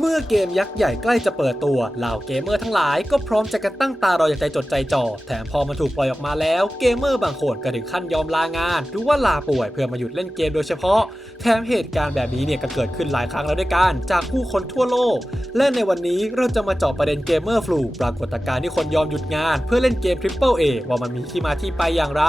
เมื่อเกมยักษ์ใหญ่ใกล้จะเปิดตัวเหล่าเกมเมอร์ทั้งหลายก็พร้อมจะกันตั้งตารออย่างใจจดใจจ่อแถมพอมันถูกปล่อยออกมาแล้วเกมเมอร์บางคนก็ถึงขั้นยอมลางาน หรือว่าลาป่วยเพื่อมาหยุดเล่นเกมโดยเฉพาะ แถมเหตุการณ์แบบนี้เนี่ยก็เกิดขึ้นหลายครั้งแล้วด้วยกันจากผู้คนทั่วโลก และในวันนี้เราจะมาเจาะประเด็นเกมเมอร์ฟลูปรากฏการณ์ที่คนยอมหยุดงาน เพื่อเล่นเกม Triple A ว่ามันมีที่มาที่ไปอย่างไร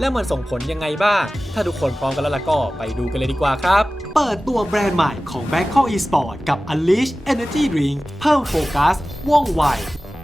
และมันส่งผลยังไงบ้าง ถ้าทุกคนพร้อมกันแล้วล่ะก็ไปดูกันเลยดีกว่าครับ เปิดตัวแบรนด์ใหม่ของ Bangkok Esport กับ Unleash Energy Drink เพิ่มโฟกัส ว่องไว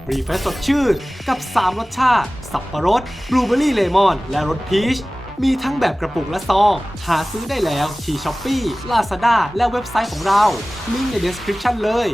รีเฟรชสดชื่น กับ 3 รสชาติ สับปะรด บลูเบอรี่เลมอน และรสพีช มีทั้งแบบกระปุกและซอง หาซื้อได้แล้วที่ช้อปปี้ลาซาด้าและเว็บไซต์ของเรา ลิงก์ใน description เลย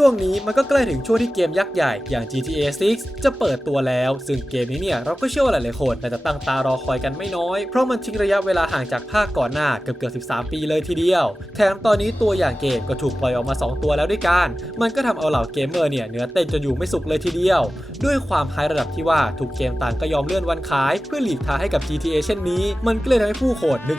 ช่วงนี้มันก็ใกล้ถึงช่วงที่เกมยักษ์ใหญ่อย่าง GTA 6 จะเปิดตัวแล้ว ซึ่งเกมนี้เนี่ยเราก็เชื่อว่าหลายๆคนน่าจะตั้งตารอคอยกันไม่น้อย เพราะมันทิ้งระยะเวลาห่างจากภาคก่อนหน้าเกือบเกือบ13 ปีเลยทีเดียว แถมตอนนี้ตัวอย่างเกมก็ถูกปล่อยออกมา 2 ตัวแล้วด้วยกัน มันก็ทำเอาเหล่าเกมเมอร์เนี่ยเนื้อเต้นจนอยู่ไม่สุขเลยทีเดียว ด้วยความไฮระดับที่ว่าทุกเกมต่างก็ยอมเลื่อนวันขาย เพื่อหลีกทางให้กับ GTA เช่นนี้ มันก็เลยทำให้ผู้คนนึก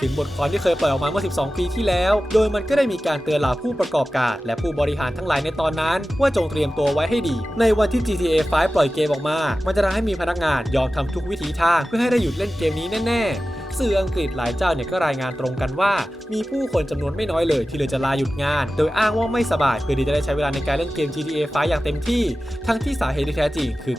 ถึงบทความที่เคยปล่อยออกมาเมื่อ 12 ปีที่แล้ว โดยมันก็ได้มีการเตือนเหล่าผู้ประกอบการ และผู้บริหารทั้งหลายในตอนนั้นว่าจงเตรียมตัวไว้ให้ดี ในวันที่ GTA 5 ปล่อยเกมออกมา มันจะทำให้มีพนักงานยอมทำทุกวิถีทางเพื่อให้ได้หยุดเล่นเกมนี้แน่ๆ สื่ออังกฤษหลายเจ้าเนี่ยก็รายงานตรงกันว่า มีผู้คนจำนวนไม่น้อยเลย ที่เลยจะลาหยุดงาน โดยอ้างว่าไม่สบายเพื่อที่จะได้ใช้เวลาในการเล่นเกม GTA 5อย่างเต็มที่ ทั้งที่สาเหตุที่แท้จริง คือ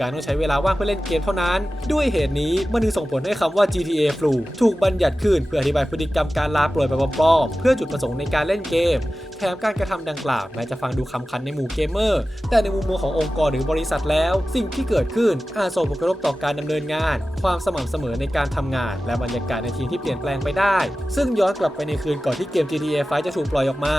การต้องใช้เวลาว่างเพื่อเล่นเกมเท่านั้น ด้วยเหตุนี้มันจึงส่งผลให้คำว่า GTA Flu ถูกบัญญัติขึ้นเพื่ออธิบายพฤติกรรมการลาป่วยแบบปลอมๆเพื่อจุดประสงค์ในการเล่นเกม แถมการกระทำดังกล่าวแม้จะฟังดูคำคันในหมู่เกมเมอร์แต่ในมุมมองขององค์กรหรือบริษัทแล้ว สิ่งที่เกิดขึ้นอาจส่งผลกระทบต่อการดำเนินงาน ความสม่ำเสมอในการทำงาน และบรรยากาศในทีมที่เปลี่ยนแปลงไปได้ ซึ่งย้อนกลับไปในคืนก่อนที่เกม GTA 5 จะถูกปล่อยออกมา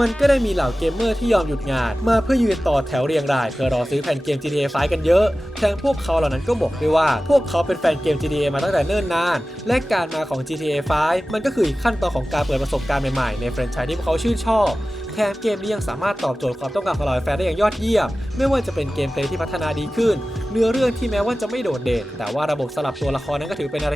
มันก็ได้มีเหล่าเกมเมอร์ที่ยอมหยุดงาน มาเพื่อยืนต่อแถวเรียงราย เพื่อรอซื้อแผ่นเกม GTA 5 กันเยอะแถมพวกเขาเหล่านั้นก็บอกด้วยว่า พวกเขาเป็นแฟนเกม GTA มาตั้งแต่เนิ่นนาน และการมาของ GTA 5 มันก็คืออีกขั้นตอนของการเปิดประสบการณ์ใหม่ๆในแฟรนไชส์ที่พวกเขาชื่นชอบแถมเกมนี้ยังสามารถตอบโจทย์ความต้องการของเหล่าแฟนได้อย่างยอดเยี่ยม ไม่ว่าจะเป็นเกมเพลย์ที่พัฒนาดีขึ้น เนื้อเรื่องที่แม้ว่าจะไม่โดดเด่น แต่ว่าระบบสลับตัวละครนั้นก็ถือเป็นอะไร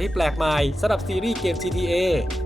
ที่แปลกใหม่สำหรับซีรีส์เกม GTA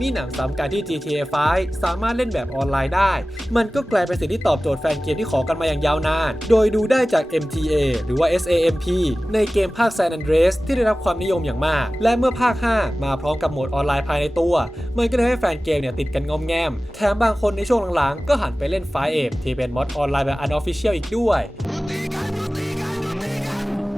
มีหนังซ้ำกันที่ GTA 5สามารถเล่นแบบออนไลน์ได้ มันก็กลายเป็นสิ่งที่ตอบโจทย์แฟนเกมที่ขอกันมาอย่างยาวนาน โดยดูได้จาก MTA หรือว่า SAMP ในเกมภาค San Andreas ที่ได้รับความนิยมอย่างมาก และเมื่อภาค 5 มาพร้อมกับโหมดออนไลน์ภายในตัว มันก็เลยให้แฟนเกมเนี่ยติดกันงอมแงม แถมบางคนในช่วงหลังๆก็หันไปเล่นไฟเอฟที่เป็นมอดออนไลน์แบบ unofficial อีกด้วย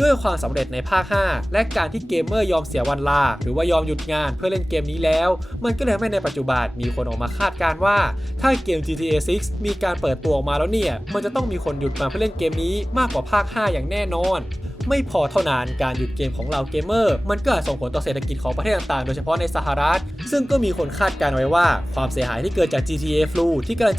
ด้วยความสำเร็จในภาค 5 และการที่เกมเมอร์ยอมเสียวันลา หรือว่ายอมหยุดงานเพื่อเล่นเกมนี้แล้ว มันก็เลยทำให้ในปัจจุบันมีคนออกมาคาดการณ์ว่า ถ้าเกม GTA 6 มีการเปิดตัวออกมาแล้วเนี่ย มันจะต้องมีคนหยุดมาเพื่อเล่นเกมนี้มากกว่าภาค 5 อย่างแน่นอน ไม่พอเท่านั้นการหยุดเกมของเราเกมเมอร์มันก็อาจส่งผลต่อเศรษฐกิจของประเทศต่างๆ โดยเฉพาะในสหรัฐ ซึ่งก็มีคนคาดการไว้ว่าความเสียหายที่เกิดจาก GTA Flu ที่กำลัง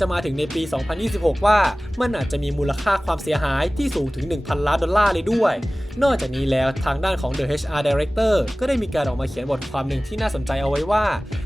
จะมาถึงในปี 2026 ว่า มันอาจจะมีมูลค่าความเสียหายที่สูงถึง 1,000 ล้านดอลลาร์เลยด้วย นอกจากนี้แล้วทางด้านของ The HR Director ก็ได้มีการออกมาเขียนบทความหนึ่งที่น่าสนใจเอาไว้ว่า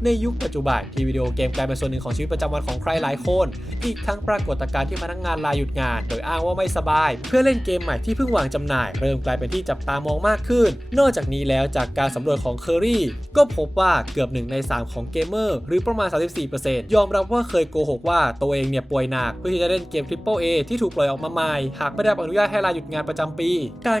ในยุคปัจจุบันที่วิดีโอเกมกลายเป็นส่วนหนึ่งของชีวิตประจำวันของใครหลายคน อีกทั้งปรากฏการณ์ที่พนักงานลาหยุดงาน โดยอ้างว่าไม่สบาย เพื่อเล่นเกมใหม่ที่เพิ่งวางจำหน่ายเริ่มกลายเป็นที่จับตามองมากขึ้น นอกจากนี้แล้วจากการสำรวจของ Curry ก็พบว่าเกือบ1ใน 3 ของเกมเมอร์ หรือประมาณ 34%ยอมรับว่าเคยโกหกว่าตัวเองเนี่ยป่วยหนัก เพื่อที่จะเล่นเกม Triple A ที่ถูกปล่อยออกมาใหม่ หากไม่ได้รับอนุญาตให้ลาหยุดงานประจำปี การ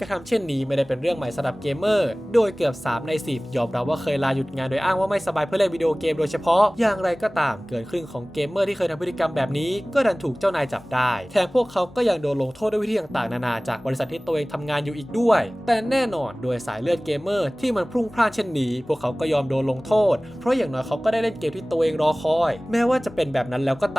กระทำเช่นนี้ไม่ได้เป็นเรื่องใหม่สำหรับเกมเมอร์ โดยเกือบ 3 ใน 10 ยอมรับว่าเคยลาหยุดงานโดยอ้างว่าไม่สบายเพื่อเล่นวิดีโอเกมโดยเฉพาะ อย่างไรก็ตามเกินครึ่งของเกมเมอร์ที่เคยทำพฤติกรรมแบบนี้ ก็ดันถูกเจ้านายจับได้ แถมพวกเขาก็ยังโดนลงโทษด้วยวิธีต่างๆนานาจากบริษัทที่ตัวเองทำงานอยู่อีกด้วย แต่แน่นอนโดยสายเลือดเกมเมอร์ที่มันพรุ่งพล่านเช่นนี้ พวกเขาก็ยอมโดนลงโทษ เพราะอย่างน้อยเขาก็ได้เล่นเกมที่ตัวเองรอคอย แม้ว่าจะเป็นแบบนั้นแล้วก็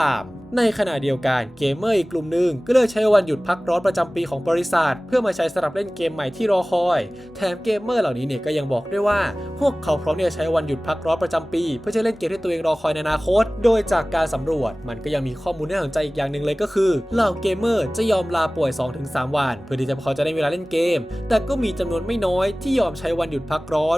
ตามในขณะเดียวกันเกมเมอร์อีกกลุ่มหนึ่งก็เลยใช้วันหยุดพักร้อนประจำปีของบริษัท เพื่อมาใช้สำหรับเล่นเกมใหม่ที่รอคอย แถมเกมเมอร์เหล่านี้เนี่ยก็ยังบอกด้วยว่า พวกเขาพร้อมที่จะใช้วันหยุดพักร้อนประจำปี เพื่อจะเล่นเกมที่ตัวเองรอคอยในอนาคต โดยจากการสำรวจมันก็ยังมีข้อมูลน่าสนใจอีกอย่างหนึ่งเลยก็คือเหล่าเกมเมอร์จะยอมลาป่วย 2-3 วัน เพื่อที่จะพอจะได้เวลาเล่นเกม แต่ก็มีจำนวนไม่น้อยที่ยอมใช้วันหยุดพักร้อน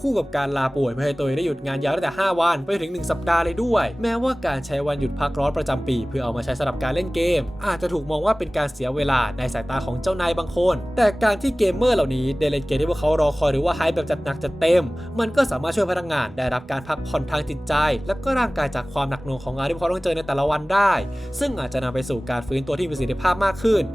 คู่กับการลาป่วยเพื่อให้ตัวเองได้หยุดงานยาวตั้งแต่ 5 วัน ไปถึง 1 สัปดาห์เลยด้วย แม้ว่าการใช้วันหยุดพักร้อนประจำปี เพื่อเอามาใช้สำหรับการเล่นเกม อาจจะถูกมองว่าเป็นการเสียเวลาในสายตาของเจ้านายบางคน แต่การที่เกมเมอร์เหล่านี้ได้เล่นเกมที่พวกเขารอคอยหรือว่าไฮแบบจัดหนักจัดเต็ม มันก็สามารถช่วยพนักงานได้รับการพักผ่อนทางจิตใจ และก็ร่างกายจากความหนักหน่วงของงานที่พวกเขาต้องเจอในแต่ละวันได้ ซึ่งอาจจะนำไปสู่การฟื้นตัวที่มีประสิทธิภาพมากขึ้น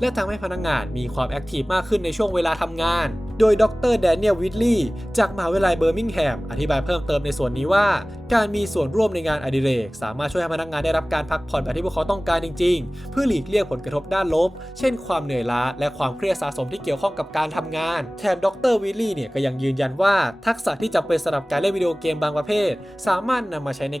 และทำให้พนักงานมีความแอคทีฟมากขึ้นในช่วงเวลาทำงาน โดยดรแดเนียลวิทลีย์จากมหาวิทยาลัยเบอร์มิงแฮมอธิบายเพิ่มเติมในส่วนนี้ว่า การมีส่วนร่วมในงานอดิเรก สามารถช่วยให้พนักงานได้รับการพักผ่อนแบบที่พวกเขาต้องการจริง ๆ เพื่อหลีกเลี่ยงผลกระทบด้านลบ เช่น ความเหนื่อยล้าและความเครียดสะสมที่เกี่ยวข้องกับการทำงาน แถมดรวิลลี่เนี่ยก็ยังยืนยันว่าทักษะที่จำเป็นสำหรับการเล่นวิดีโอเกมบางประเภท สามารถนำมาใช้ใน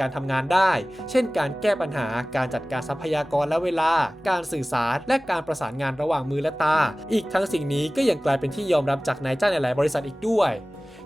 การทำงานได้ เช่น การแก้ปัญหาการจัดการทรัพยากรและเวลา การสื่อสาร และการประสานงานระหว่างมือและตา อีกทั้งสิ่งนี้ก็ยังกลายเป็นที่ยอมรับจากนายจ้างหลายบริษัทอีกด้วย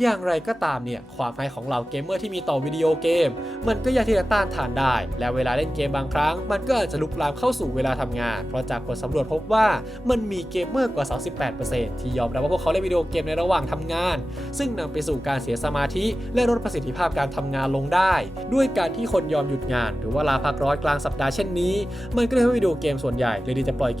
อย่างไรก็ตามเนี่ยความไฮของเหล่าเกมเมอร์ที่มีต่อวิดีโอเกม มันก็ยากที่จะต้านทานได้ และเวลาเล่นเกมบางครั้ง มันก็อาจจะลุกลามเข้าสู่เวลาทำงาน เพราะจากผลสำรวจพบว่ามันมีเกมเมอร์กว่า 38%ที่ยอมรับว่าพวกเขาเล่นวิดีโอเกมในระหว่างทำงาน ซึ่งนำไปสู่การเสียสมาธิ และลดประสิทธิภาพการทำงานลงได้ ด้วยการที่คนยอมหยุดงาน หรือว่าลาพักร้อนกลางสัปดาห์เช่นนี้มันก็เลยทำให้วิดีโอเกมส่วนใหญ่เลยที่จะปล่อยเ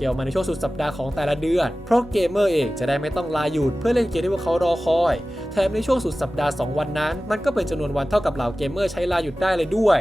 กมมาในช่วงสุดสัปดาห์ของแต่ละเดือน เพราะเกมเมอร์เองจะได้ไม่ต้องลาหยุดเพื่อเล่นเกมที่พวกเขารอคอยแถมในช่วงสุดสัปดาห์ 2 วันนั้น มันก็เป็นจำนวนวันเท่ากับเหล่าเกมเมอร์ใช้ลาหยุดได้เลยด้วย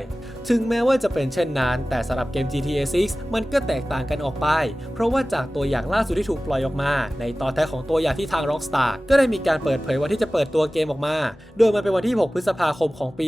ถึงแม้ว่าจะเป็นเช่นนั้น แต่สำหรับเกม GTA 6 มันก็แตกต่างกันออกไป เพราะว่าจากตัวอย่างล่าสุดที่ถูกปล่อยออกมา ในตอนท้ของตัวอย่างที่ทาง Rockstar ก็ได้มีการเปิดเผยวันที่จะเปิดตัวเกมออกมา โดยมันเป็นวันที่ 6 พฤษภาคมของปี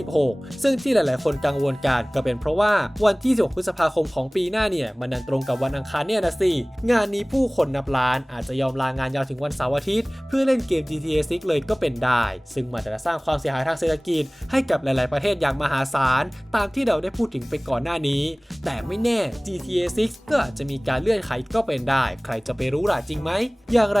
2026 ซึ่งที่หลาย ๆ คนกังวลกันก็เป็นเพราะว่าวันที่ 16 พฤษภาคมของปีหน้าเนี่ยมันดันตรงกับวันอังคารเนี่ยนะสิ งานนี้ผู้คนนับล้านอาจจะยอมลางานยาวถึงวันเสาร์อาทิตย์ เพื่อเล่นเกม GTA 6 เลยก็เป็นได้ ซึ่งมันจะสร้างความเสียหายทางเศรษฐกิจ ให้กับหลาย ๆ ประเทศอย่างมหาศาล ตามที่เราได้พูดถึงไปก่อนหน้านี้ แต่ไม่แน่ GTA 6 ก็อาจจะมีการเลื่อนไขก็เป็นได้ ใครจะไปรู้ล่ะจริงไหม อย่างไร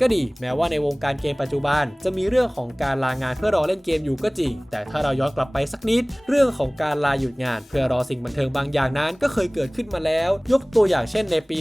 ก็ดี แม้ว่าในวงการเกมปัจจุบัน จะมีเรื่องของการลางานเพื่อรอเล่นเกมอยู่ก็จริง แต่ถ้าเราย้อนกลับไปสักนิด เรื่องของการลาหยุดงาน เพื่อรอสิ่งบันเทิงบางอย่างนั้น ก็เคยเกิดขึ้นมาแล้ว ยกตัวอย่างเช่นในปี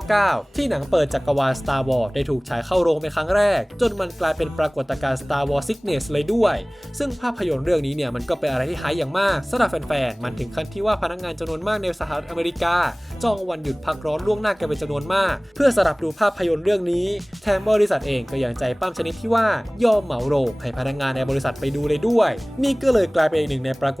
1999 ที่หนังเปิดจักรวาล Star Wars ได้ถูกฉายเข้าโรงเป็นครั้งแรก จนมันกลายเป็นปรากฏการณ์ Star Wars Sickness เลยด้วย ซึ่งภาพยนตร์เรื่องนี้เนี่ยมันก็เป็นอะไรที่หายอย่างมากสำหรับแฟนๆ มันถึงขั้นที่ว่าพนักงานจำนวนมากในสหรัฐอเมริกา จองวันหยุดพักร้อนล่วงหน้ากันเป็นจำนวนมาก เพื่อสรับดูภาพยนตร์เรื่องนี้แถมบริษัทเองก็ยังใจปั้มชนิดที่ว่ายอมเหมาโรงให้พนักงานในบริษัทไปดูเลยด้วย นี่ก็เลยกลายเป็นอีกหนึ่งในปราก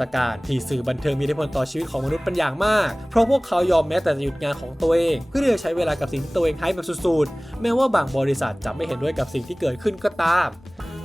ฏการณ์ที่สื่อบันเทิงมีอิทธิพลต่อชีวิตของมนุษย์เป็นอย่างมาก เพราะพวกเขายอมแม้แต่จะหยุดงานของตัวเอง เพื่อจะใช้เวลากับสิ่งที่ตัวเองให้แบบสุดๆ แม้ว่าบางบริษัทจะไม่เห็นด้วยกับสิ่งที่เกิดขึ้นก็ตาม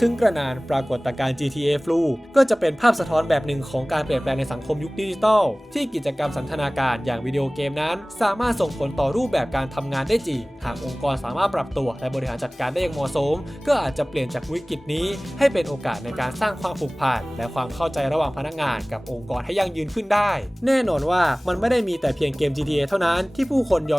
ถึงกระนานปรากฏการณ์ GTA Flu ก็จะเป็นภาพสะท้อนแบบหนึ่งของการเปลี่ยนแปลงในสังคมยุคดิจิทัล ที่กิจกรรมสันทนาการอย่างวิดีโอเกมนั้น สามารถส่งผลต่อรูปแบบการทำงานได้จริง หากองค์กรสามารถปรับตัว และบริหารจัดการได้อย่างเหมาะสม ก็อาจจะเปลี่ยนจากวิกฤตนี้ ให้เป็นโอกาสในการสร้างความผูกพันและความเข้าใจระหว่างพนักงานกับองค์กรให้ยั่งยืนขึ้นได้ แน่นอนว่ามันไม่ได้มีแต่เพียงเกม GTA เท่านั้นที่ผู้คนยอ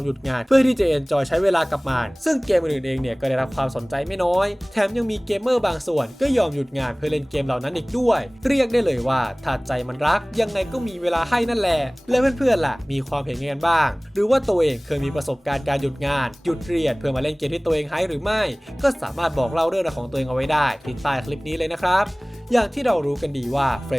มหยุดงาน เพื่อที่จะเอนจอยใช้เวลากับมันซึ่งเกมอื่นเองเนี่ยก็ได้รับความสนใจไม่น้อย แถมยังมีเกมเมอร์บางส่วนก็ยอมหยุดงานเพื่อเล่นเกมเหล่านั้นอีกด้วย เรียกได้เลยว่าถ้าใจมันรักยังไงก็มีเวลาให้นั่นแหละ และเพื่อนๆล่ะ มีความเห็นยังไงกันบ้าง หรือว่าตัวเองเคยมีประสบการณ์การหยุดงาน หยุดเรียนเพื่อมาเล่นเกมที่ตัวเองให้หรือไม่ ก็สามารถบอกเล่าเรื่องราวของตัวเองเอาไว้ได้ที่ใต้คลิปนี้เลยนะครับอย่างที่เรารู้กันดีว่าแฟร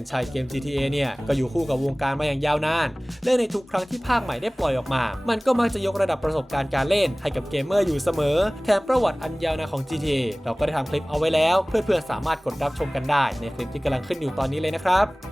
นไชส์เกม GTA เนี่ย ก็อยู่คู่กับวงการมาอย่างยาวนาน และในทุกครั้งที่ภาคใหม่ได้ปล่อยออกมา มันก็มักจะยกระดับประสบการณ์การเล่นให้กับเกมเมอร์อยู่เสมอ แถมประวัติอันยาวนานของ GTA เราก็ได้ทำคลิปเอาไว้แล้วเพื่อนๆสามารถกดรับชมกันได้ในคลิปที่กำลังขึ้นอยู่ตอนนี้เลยนะครับ